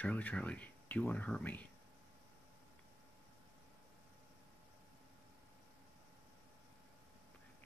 Charlie, Charlie, do you want to hurt me?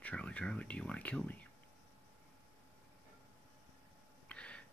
Charlie, Charlie, do you want to kill me?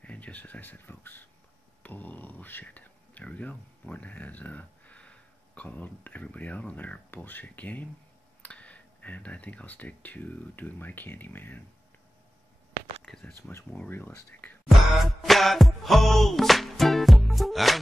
And just as I said, folks, bullshit. There we go. One has uh, called everybody out on their bullshit game. And I think I'll stick to doing my Candyman. Because that's much more realistic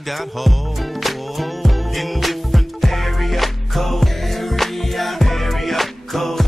got hoes. In different area code. Area, area code.